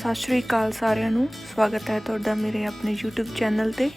ਸਤਿ ਸ਼੍ਰੀ ਅਕਾਲ ਸਾਰਿਆਂ ਨੂੰ। ਸਵਾਗਤ ਹੈ ਤੁਹਾਡਾ ਮੇਰੇ ਆਪਣੇ YouTube ਚੈਨਲ ਤੇ।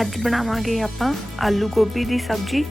ਅੱਜ ਬਣਾਵਾਂਗੇ ਆਪਾਂ ਆਲੂ ਗੋਭੀ ਦੀ ਸਬਜ਼ੀ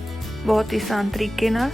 ਬਹੁਤ ਹੀ ਆਸਾਨ ਤਰੀਕੇ ਨਾਲ।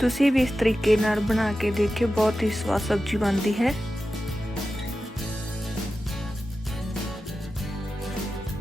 ਤੁਸੀਂ ਵੀ ਇਸ ਤਰੀਕੇ ਨਾਲ ਬਣਾ ਕੇ ਦੇਖਿਓ, ਬਹੁਤ ਹੀ ਸਵਾਦ ਸਬਜ਼ੀ ਬਣਦੀ ਹੈ।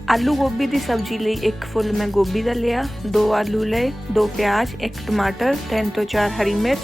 ਆਲੂ ਗੋਭੀ ਦੀ ਸਬਜ਼ੀ ਲਈ ਇੱਕ ਫੁੱਲ ਮੈਂ ਗੋਭੀ ਦਾ ਲਿਆ, ਦੋ ਆਲੂ ਲਏ, ਦੋ ਪਿਆਜ਼, ਇੱਕ ਟਮਾਟਰ, ਤਿੰਨ ਤੋਂ ਚਾਰ ਹਰੀ ਮਿਰਚ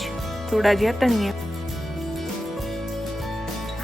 ਥੋੜਾ ਜਿਹਾ ਧਨੀਆ।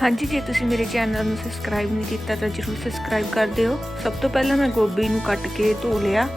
ਹਾਂਜੀ, ਜੇ ਤੁਸੀਂ ਮੇਰੇ ਚੈਨਲ ਨੂੰ ਸਬਸਕ੍ਰਾਈਬ ਨਹੀਂ ਕੀਤਾ ਤਾਂ ਜਰੂਰ ਸਬਸਕ੍ਰਾਈਬ ਕਰ ਦਿਓ। ਸਭ ਤੋਂ ਪਹਿਲਾਂ ਮੈਂ ਗੋਭੀ ਨੂੰ ਕੱਟ ਕੇ ਧੋ ਲਿਆ।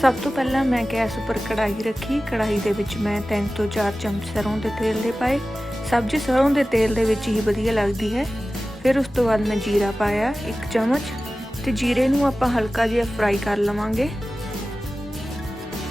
ਸਭ ਤੋਂ ਪਹਿਲਾਂ ਮੈਂ ਗੈਸ ਉੱਪਰ ਕੜਾਈ ਰੱਖੀ। ਕੜਾਈ ਦੇ ਵਿੱਚ ਮੈਂ ਤਿੰਨ ਤੋਂ ਚਾਰ ਚਮਚ ਸਰੋਂ ਦੇ ਤੇਲ ਦੇ ਪਾਏ। ਸਬਜ਼ੀ ਸਰੋਂ ਦੇ ਤੇਲ ਦੇ ਵਿੱਚ ਹੀ ਵਧੀਆ ਲੱਗਦੀ ਹੈ। ਫਿਰ ਉਸ ਤੋਂ ਬਾਅਦ ਮੈਂ ਜੀਰਾ ਪਾਇਆ 1 ਚਮਚ। ਤੇ ਜੀਰੇ ਨੂੰ ਆਪਾਂ ਹਲਕਾ ਜਿਹਾ ਫਰਾਈ ਕਰ ਲਵਾਂਗੇ।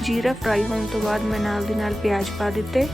ਜੀਰਾ ਫਰਾਈ ਹੋਣ ਤੋਂ ਬਾਅਦ ਮੈਂ ਨਾਲ ਦੀ ਨਾਲ ਪਿਆਜ਼ ਪਾ ਦਿੱਤੇ।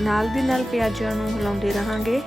ਨਾਲ ਦੀ ਨਾਲ ਪਿਆਜ਼ਾਂ ਨੂੰ ਹਿਲਾਉਂਦੇ ਰਹਾਂਗੇ।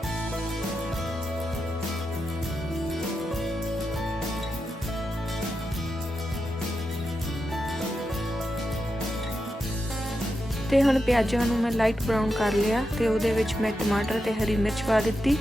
ਤੇ ਹੁਣ ਪਿਆਜ਼ਾਂ ਨੂੰ ਮੈਂ ਲਾਈਟ ਬਰਾਊਨ ਕਰ ਲਿਆ ਤੇ ਉਹਦੇ ਵਿੱਚ ਮੈਂ ਟਮਾਟਰ ਤੇ ਹਰੀ ਮਿਰਚ ਪਾ ਦਿੱਤੀ।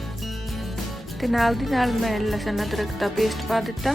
ਤੇ ਨਾਲ ਦੀ ਨਾਲ ਮੈਂ ਲਸਣ ਅਦਰਕ ਦਾ ਪੇਸਟ ਪਾ ਦਿੱਤਾ।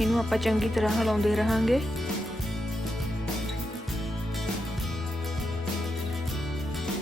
ਇਹਨੂੰ ਆਪਾਂ ਚੰਗੀ ਤਰ੍ਹਾਂ ਹਿਲਾਉਂਦੇ ਰਹਾਂਗੇ।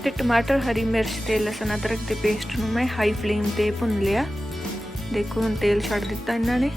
ਤੇ ਟਮਾਟਰ, ਹਰੀ ਮਿਰਚ ਤੇ ਲਸਣ ਅਦਰਕ ਦੇ ਪੇਸਟ ਨੂੰ ਮੈਂ ਹਾਈ ਫਲੇਮ ਤੇ ਭੁੰਨ ਲਿਆ। ਦੇਖੋ ਹੁਣ ਤੇਲ ਛੱਡ ਦਿੱਤਾ ਇਹਨਾਂ ਨੇ।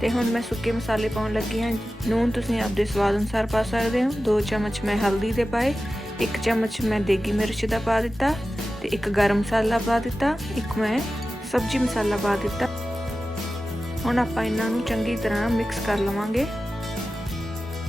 ਤੇ ਹੁਣ ਮੈਂ ਸੁੱਕੇ ਮਸਾਲੇ ਪਾਉਣ ਲੱਗੀ ਹਾਂ ਨੂਨ ਤੁਸੀਂ ਆਪਦੇ ਸਵਾਦ ਅਨੁਸਾਰ ਪਾ ਸਕਦੇ ਹੋ। 2 ਚਮਚ ਮੈਂ ਹਲਦੀ ਦੇ ਪਾਏ 1 ਚਮਚ ਮੈਂ ਦੇਗੀ ਮਿਰਚ ਦਾ ਪਾ ਦਿੱਤਾ ਤੇ ਇੱਕ ਗਰਮ ਮਸਾਲਾ ਪਾ ਦਿੱਤਾ, ਇੱਕ ਮੈਂ ਸਬਜ਼ੀ ਮਸਾਲਾ ਪਾ ਦਿੱਤਾ। ਹੁਣ ਆਪਾਂ ਇਹਨਾਂ ਨੂੰ ਚੰਗੀ ਤਰ੍ਹਾਂ ਮਿਕਸ ਕਰ ਲਵਾਂਗੇ।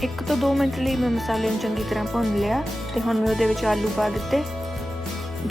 ਇੱਕ ਤੋਂ 2 ਮਿੰਟ ਲਈ ਮੈਂ ਮਸਾਲੇ ਨੂੰ ਚੰਗੀ ਤਰ੍ਹਾਂ ਭੁੰਨ ਲਿਆ ਤੇ ਹੁਣ ਮੈਂ ਉਹਦੇ ਵਿੱਚ ਆਲੂ ਪਾ ਦਿੱਤੇ।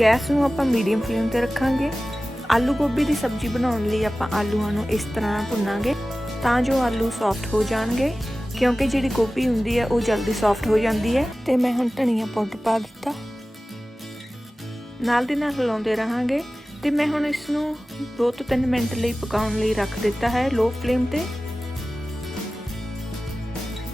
ਗੈਸ ਨੂੰ ਆਪਾਂ ਮੀਡੀਅਮ ਫਲੇਮ ਤੇ ਰੱਖਾਂਗੇ। ਆਲੂ ਗੋਭੀ ਦੀ ਸਬਜ਼ੀ ਬਣਾਉਣ ਲਈ ਆਪਾਂ ਆਲੂਆਂ ਨੂੰ ਇਸ ਤਰ੍ਹਾਂ ਭੁੰਨਾਂਗੇ। ਤਾਂ ਜੋ ਆਲੂ ਸੌਫਟ ਹੋ ਜਾਣਗੇ, ਕਿਉਂਕਿ ਜਿਹੜੀ ਗੋਭੀ ਹੁੰਦੀ ਹੈ, ਉਹ ਜਲਦੀ ਸੌਫਟ ਹੋ ਜਾਂਦੀ ਹੈ। ਤੇ ਮੈਂ ਹੁਣ ਧਨੀਆ ਪਾਊਡਰ ਪਾ ਦਿੱਤਾ। ਨਾਲ ਦੀ ਨਾਲ ਹਿਲਾਉਂਦੇ ਰਹਾਂਗੇ। ਤੇ ਮੈਂ ਹੁਣ ਇਸ ਨੂੰ 2 ਤੋਂ 3 ਮਿੰਟ ਲਈ ਪਕਾਉਣ ਲਈ ਰੱਖ ਦਿੱਤਾ ਹੈ ਲੋ ਫਲੇਮ ਤੇ।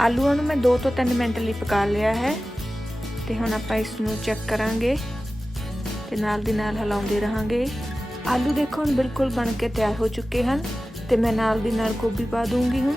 ਆਲੂਆਂ ਨੂੰ ਮੈਂ 2 ਤੋਂ 3 ਮਿੰਟ ਲਈ ਪਕਾ ਲਿਆ ਹੈ। ਤੇ ਹੁਣ ਆਪਾਂ ਇਸ ਨੂੰ ਚੈੱਕ ਕਰਾਂਗੇ। ਤੇ ਨਾਲ ਦੀ ਨਾਲ ਹਿਲਾਉਂਦੇ ਰਹਾਂਗੇ। ਆਲੂ ਦੇਖੋ ਹੁਣ ਬਿਲਕੁਲ ਬਣ ਕੇ ਤਿਆਰ ਹੋ ਚੁੱਕੇ ਹਨ। ਤੇ ਮੈਂ ਨਾਲ ਦੀ ਨਾਲ ਗੋਭੀ ਪਾ ਦੂੰਗੀ ਹੁਣ।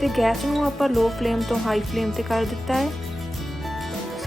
ਤੇ ਗੈਸ ਨੂੰ ਆਪਾਂ ਲੋ ਫਲੇਮ ਤੋਂ ਹਾਈ ਫਲੇਮ ਤੇ ਕਰ ਦਿੱਤਾ ਹੈ।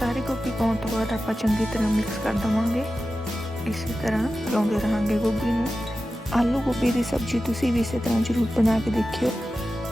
ਸਾਰੀ ਗੋਭੀ ਪਾਉਣ ਤੋਂ ਬਾਅਦ ਆਪਾਂ ਚੰਗੀ ਤਰ੍ਹਾਂ ਮਿਕਸ ਕਰ ਦਵਾਂਗੇ। ਇਸੇ ਤਰ੍ਹਾਂ ਲਾਉਂਦੇ ਰਹਾਂਗੇ ਗੋਭੀ ਨੂੰ। ਆਲੂ ਗੋਭੀ ਦੀ ਸਬਜ਼ੀ ਤੁਸੀਂ ਵੀ ਇਸੇ ਤਰ੍ਹਾਂ ਜ਼ਰੂਰ ਬਣਾ ਕੇ ਦੇਖਿਓ।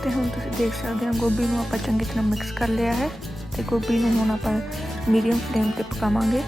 ਤੇ ਹੁਣ ਤੁਸੀਂ ਦੇਖ ਸਕਦੇ ਹੋ ਗੋਭੀ ਨੂੰ ਆਪਾਂ ਚੰਗੀ ਤਰ੍ਹਾਂ ਮਿਕਸ ਕਰ ਲਿਆ ਹੈ। ਤੇ ਗੋਭੀ ਨੂੰ ਹੁਣ ਆਪਾਂ ਮੀਡੀਅਮ ਫਲੇਮ ਤੇ ਪਕਾਵਾਂਗੇ।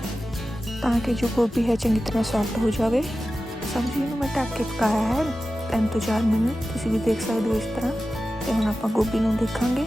ਤਾਂ ਕਿ ਜੋ ਗੋਭੀ ਹੈ ਚੰਗੀ ਤਰ੍ਹਾਂ ਸੌਫਟ ਹੋ ਜਾਵੇ। ਸਬਜ਼ੀ ਨੂੰ ਮੈਂ ਢੱਕ ਕੇ ਪਕਾਇਆ ਹੈ। 3 ਤੋਂ 4 ਮਿੰਟ ਤੁਸੀਂ ਵੀ ਦੇਖ ਸਕਦੇ ਹੋ ਇਸ ਤਰ੍ਹਾਂ। ਤੇ ਹੁਣ ਆਪਾਂ ਗੋਭੀ ਨੂੰ ਦੇਖਾਂਗੇ।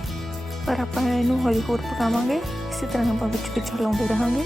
ਪਰ ਆਪਾਂ ਇਹਨੂੰ ਹੌਲੀ ਹੋਰ ਪਕਾਵਾਂਗੇ। ਇਸੇ ਤਰ੍ਹਾਂ ਆਪਾਂ ਵਿੱਚ ਵਿੱਚ ਹਲਾਉਂਦੇ ਰਹਾਂਗੇ।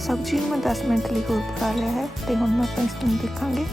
ਸਬਜ਼ੀ ਨੂੰ ਮੈਂ 10 ਮਿੰਟ ਲਈ ਹੋਰ ਪਕਾ ਲਿਆ ਹੈ ਤੇ ਹੁਣ ਆਪਾਂ ਇਸ ਨੂੰ ਦੇਖਾਂਗੇ।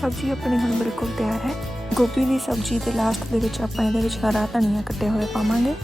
ਸਬਜ਼ੀ ਆਪਣੀ ਹੁਣ ਬਿਲਕੁਲ ਤਿਆਰ ਹੈ। ਗੋਭੀ ਦੀ ਸਬਜ਼ੀ ਦੇ ਲਾਸਟ ਦੇ ਵਿੱਚ ਆਪਾਂ ਇਹਦੇ ਵਿੱਚ ਹਰਾ ਧਨੀਆ ਕੱਟਿਆ ਹੋਇਆ ਪਾਵਾਂਗੇ।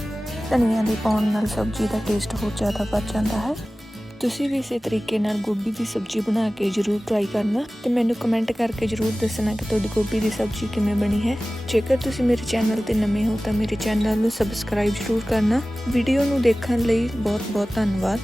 ਧਨੀਆ ਦੇ ਪਾਉਣ ਨਾਲ ਸਬਜ਼ੀ ਦਾ ਟੇਸਟ ਹੋਰ ਜ਼ਿਆਦਾ ਵੱਧ ਜਾਂਦਾ ਹੈ। ਤੁਸੀਂ ਵੀ ਇਸੇ ਤਰੀਕੇ ਨਾਲ ਗੋਭੀ ਦੀ ਸਬਜ਼ੀ ਬਣਾ ਕੇ ਜਰੂਰ ਟਰਾਈ ਕਰਨਾ ਤੇ ਮੈਨੂੰ ਕਮੈਂਟ ਕਰਕੇ ਜਰੂਰ ਦੱਸਣਾ ਕਿ ਤੁਹਾਡੀ ਗੋਭੀ ਦੀ ਸਬਜ਼ੀ ਕਿਵੇਂ ਬਣੀ ਹੈ। ਜੇਕਰ ਤੁਸੀਂ ਮੇਰੇ ਚੈਨਲ ਤੇ ਨਵੇਂ ਹੋ ਤਾਂ ਮੇਰੇ ਚੈਨਲ ਨੂੰ ਸਬਸਕ੍ਰਾਈਬ ਜਰੂਰ ਕਰਨਾ। ਵੀਡੀਓ ਨੂੰ ਦੇਖਣ ਲਈ ਬਹੁਤ ਬਹੁਤ ਧੰਨਵਾਦ।